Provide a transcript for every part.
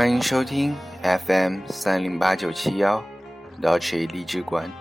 欢迎收听 FM 三零八九七幺 Dolce 荔枝馆，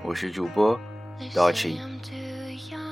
我是主播 Dolce，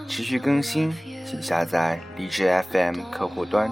持续更新，请下载荔枝 FM 客户端，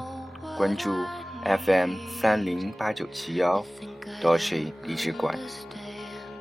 关注 FM 三零八九七幺 Dolce 荔枝馆，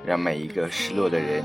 让每一个失落的人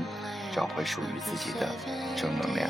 找回属于自己的正能量。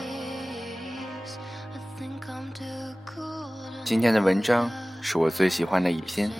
今天的文章是我最喜欢的一篇，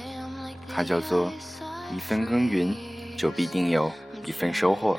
它叫做《一分耕耘就必定有一份收获》。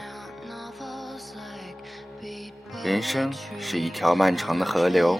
人生是一条漫长的河流，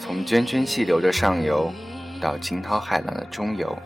从涓涓细流的上游到惊涛骇浪的中游，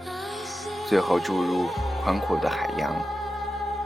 最后注入宽阔的海洋。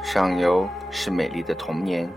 上游是美丽的童年，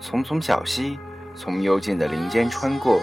丛丛小溪从幽静的林间穿过，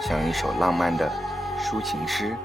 像一首浪漫的。抒情诗，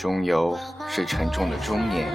中游是沉重的中年，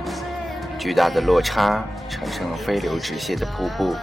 巨大的落差产生了飞流直泻的瀑布，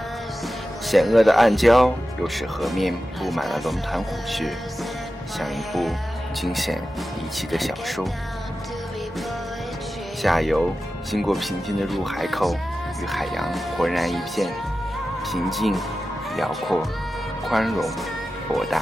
险恶的暗礁又使河面布满了龙潭虎穴，像一部惊险离奇的小说。下游经过平静的入海口，与海洋浑然一片，平静、辽阔、宽容、博大。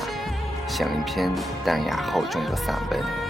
像一篇淡雅厚重的散文。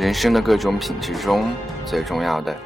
人生的各种品质中，最重要的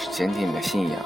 是坚定的信仰。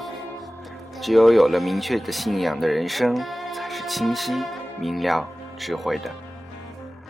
只有有了明确的信仰的人生，才是清晰、明了、智慧的。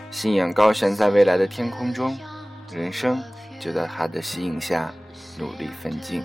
信仰高悬在未来的天空中，人生就在它的吸引下努力奋进。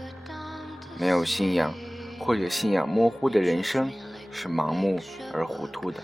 没有信仰。或者信仰模糊的人生是盲目而糊涂的，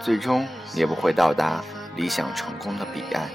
最终也不会到达理想成功的彼岸。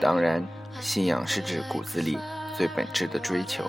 当然，信仰是指骨子里最本质的追求，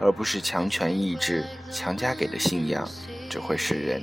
而不是强权意志强加给的信仰，只会使人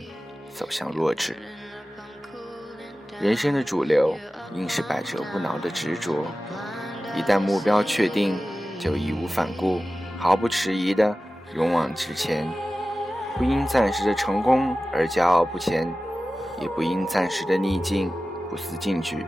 走向弱智。人生的主流应是百折不挠的执着，一旦目标确定，就义无反顾、毫不迟疑的。勇往直前，不因暂时的成功而骄傲不前，也不因暂时的逆境不思进取，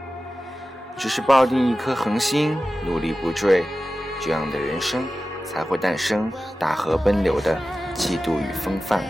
只是抱定一颗恒心，努力不坠，这样的人生才会诞生大河奔流的气度与风范。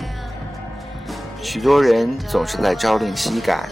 许多人总是在朝令夕改，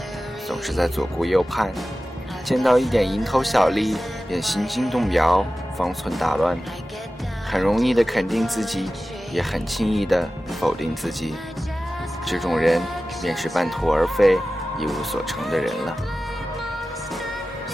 总是在左顾右盼，见到一点蝇头小利便心惊动摇，方寸大乱，很容易的肯定自己。也很轻易的否定自己，这种人便是半途而废、一无所成的人了。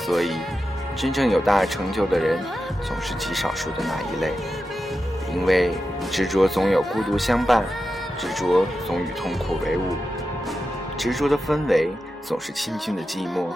所以，真正有大成就的人，总是极少数的那一类。因为执着总有孤独相伴，执着总与痛苦为伍，执着的氛围总是清静的寂寞，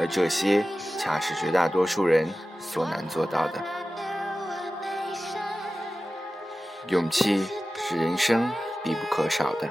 而这些恰是绝大多数人所难做到的。勇气是人生必不可少的。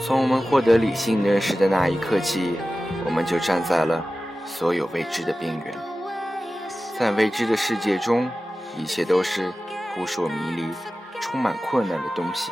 从我们获得理性认识的那一刻起，我们就站在了所有未知的边缘。在未知的世界中，一切都是扑朔迷离、充满困难的东西。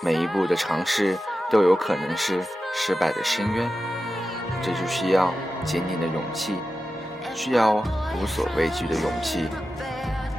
每一步的尝试都有可能是失败的深渊。这就需要坚定的勇气，需要无所畏惧的勇气。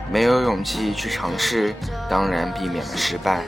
没有勇气去尝试，当然避免了失败，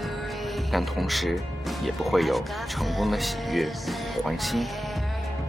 但同时也不会有成功的喜悦与欢欣，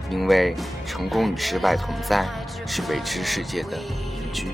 因为成功与失败同在，是未知世界的邻居。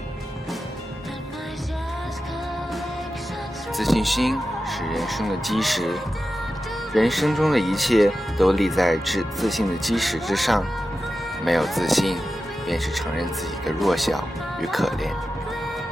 自信心是人生的基石，人生中的一切都立在自自信的基石之上，没有自信，便是承认自己的弱小与可怜。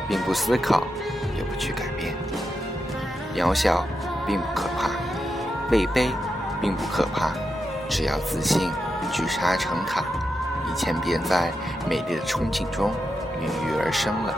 并不思考，也不去改变。渺小并不可怕，被卑并不可怕，只要自信，聚沙成塔，一切便在美丽的憧憬中孕育而生了。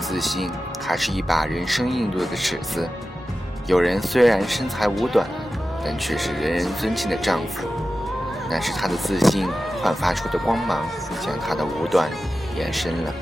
自信还是一把人生硬度的尺子。有人虽然身材五短，但却是人人尊敬的丈夫，那是他的自信焕发出的光芒，将他的五短延伸了。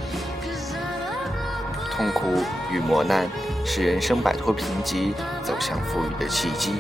痛苦与磨难是人生摆脱贫瘠、走向富裕的契机。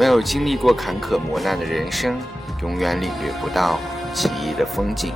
没有经历过坎坷磨难的人生，永远领略不到奇异的风景。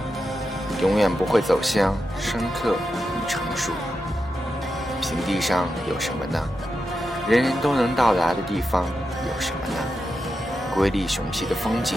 永远不会走向深刻与成熟。平地上有什么呢？人人都能到达的地方有什么呢？瑰丽雄奇的风景，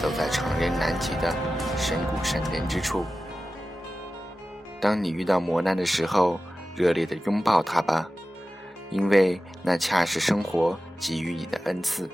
都在常人难及的深谷深渊之处。当你遇到磨难的时候，热烈的拥抱它吧，因为那恰是生活给予你的恩赐。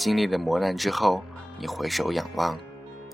经历了磨难之后，你回首仰望，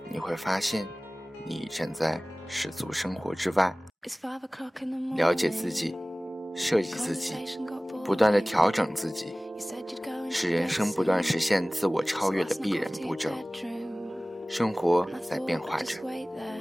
你会发现，你站在世俗生活之外，了解自己，设计自己，不断的调整自己，是人生不断实现自我超越的必然步骤。生活在变化着，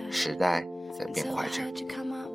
时代在变化着，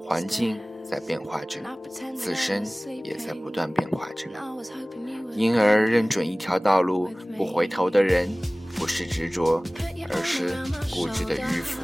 环境在变化着，自身也在不断变化着。因而，认准一条道路不回头的人，不是执着，而是固执的迂腐。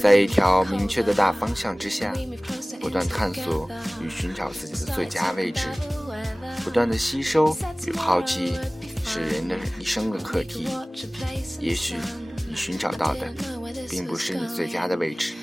在一条明确的大方向之下，不断探索与寻找自己的最佳位置，不断的吸收与抛弃，是人的一生的课题。也许你寻找到的，并不是你最佳的位置，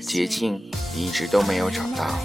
捷径你一直都没有找到，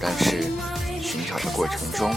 但是寻找的过程中。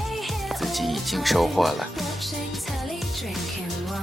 自己已经收获了。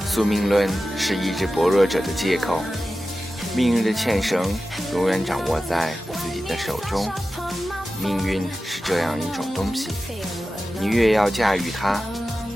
宿命论是意志薄弱者的借口，命运的牵绳永远掌握在自己的手中。命运是这样一种东西，你越要驾驭它，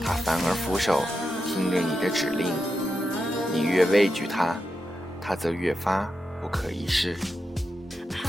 它反而俯首听着你的指令；你越畏惧它，它则越发不可一世。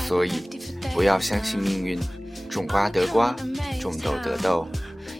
所以，不要相信命运，种瓜得瓜，种豆得豆。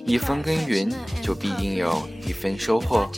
一分耕耘，就必定有一分收获。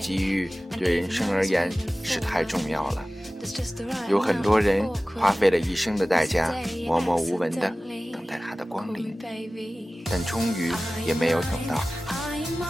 机遇对人生而言是太重要了。有很多人花费了一生的代价，默默无闻的等待他的光临，但终于也没有等到。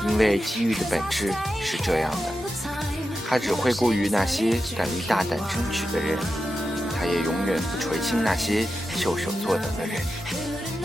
因为机遇的本质是这样的，他只会顾于那些敢于大胆争取的人，他也永远不垂青那些袖手坐等的人。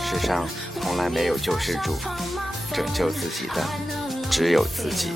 世上。从来没有救世主，拯救自己的只有自己。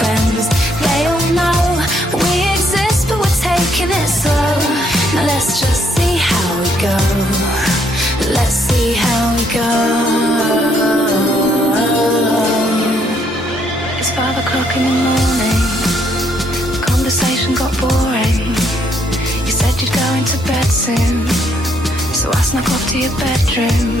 To your bedroom.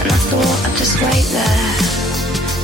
And I thought I'd just wait there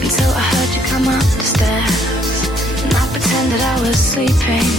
Until I heard you come up the stairs. And I pretended I was sleeping.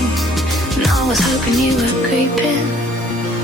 And I was hoping you were creeping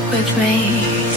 with me.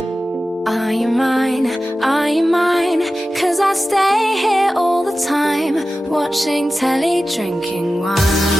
Are you mine? Are you mine? I stay here all the time Watching telly, drinking wine